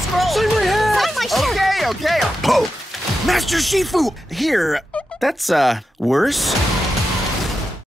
scroll. Sign my hand. Sign my shirt. Okay, okay. Oh, Master Shifu, here. That's, uh, worse.